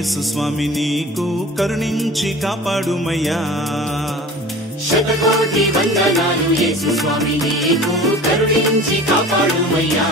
యేసు స్వామి నీకు కరుణించి కాపాడుమయ్యా. శతకోటి వందనాలు యేసు స్వామి నీకు కరుణించి కాపాడుమయ్యా.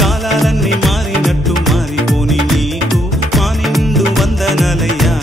కాలాలన్నీ మారినట్టు మారిపోని నీకు మా నిండు వందనాలయ్యా.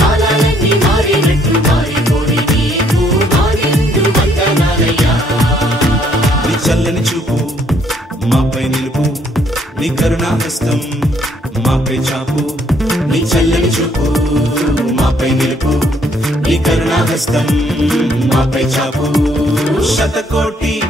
కాలాలన్నీ మారినట్టు మారిపోయి నీకు మారిండు వందనాలయ్యా. నీ చల్లని చూపు మాపై నిలుపు నీ కరుణాహస్తం మాపై చాపు నీ చల్లని చూపు మాపై నిలుపు నీ కరుణాహస్తం మాపై చాపు. శతకోటి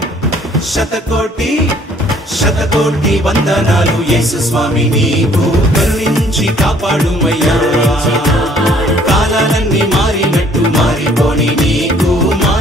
శతకోటి శతకోటి వందనాలు యేసు స్వామి నీకు. కరుణించి కాపాడుమయ్యా. కాలాలన్నీ మారినట్టు మారిపోని నీకు. మా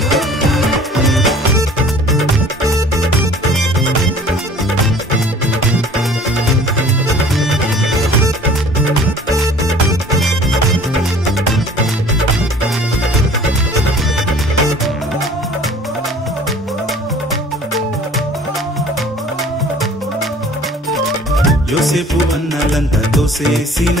యోసేపు అన్నలంతా దోసేసిన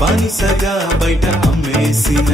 బానిసగా బయట అమ్మేసిన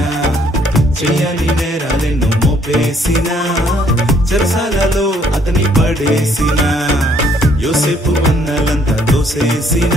చెయ్యని నేరాలెన్నో మోపేసిన చెరసాలలో అతని పడేసిన. యోసేపు అన్నలంతా దోసేసిన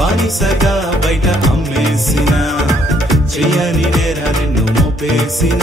బానిసగా బయట అమ్మేసిన చెయ్యని నేరాలెన్నో మోపేసిన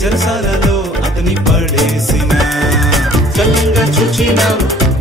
చెరసాలలో అతని పడే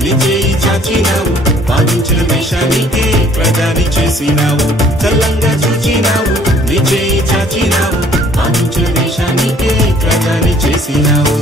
విజయి చాచినావు పాలించిన దేశానికే ప్రధాని చేసినావు చల్లంగా చూచినావు. విజయి చాచినావు పాలించిన దేశానికే ప్రధాని చేసినావు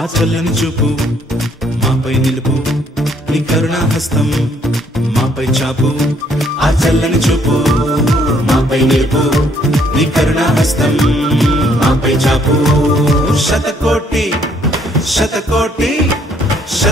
ఆ చల్లని చూపు మాపై నిలుపు. నీ కరుణా హస్తం మాపై చాపు. ఆ చల్లని చూపు మాపై నిలుపు. నీ కరుణా హస్తం మాపై చాపు. శతకోటి శతకోటి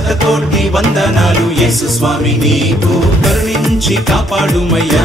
శతకోటి వందనాలు. యేసు స్వామి నీకు కరుణించి కాపాడుమయ్యా.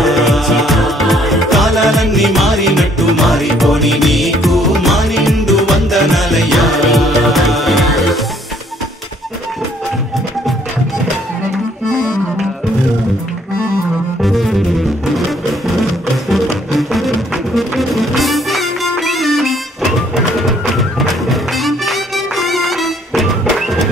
కాలాలన్నీ మారినట్టు మారిపోని నీకు మా నిండు వందనాలయ్యా.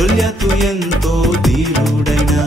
గొల్యతు ఎంతో ధీరుడైనా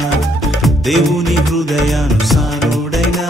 దేవుని హృదయానుసారుడైనా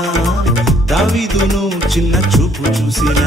దావిదును చిన్న చూపు చూసిన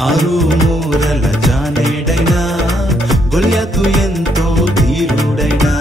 ఆరు మూరల జానేడైనా గొల్యతు ఎంతో ధీరుడైనా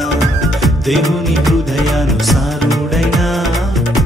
దేవుని హృదయానుసారుడైనా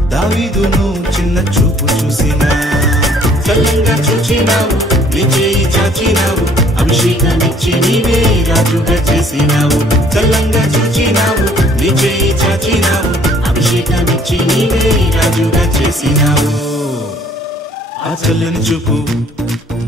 దావిదును చిన్న చూపు చూసిన. చల్లంగా చూచినావు నీ చాచినావు అభిషేకాన్నిచ్చి నీవే రాజుగా చేసినావు చల్లంగా చూచినావు నీ చేయి చాచినావు అభిషేకమిచ్చి నీవే రాజుగా చేసినావు. ఆ చల్లని చూపు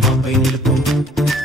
మాపై నిలుపు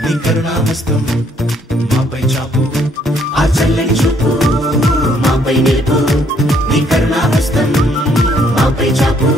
నీ కరుణాహస్తం మాపై చాపు. ఆ చల్లని చూపు మాపై నిలుపు నీ కరుణాహస్తం మాపై చాపు.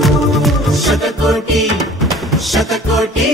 శతకోటి శతకోటి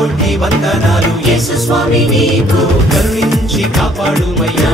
కోటి వందనాలు. యేసు స్వామి నీకు కరుణించి కాపాడుమయ్యా.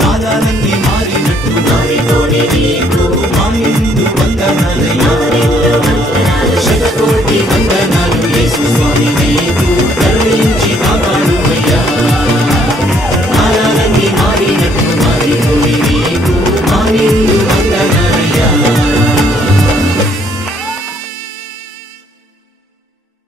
పాదాలన్నీ మారినట్టు మారి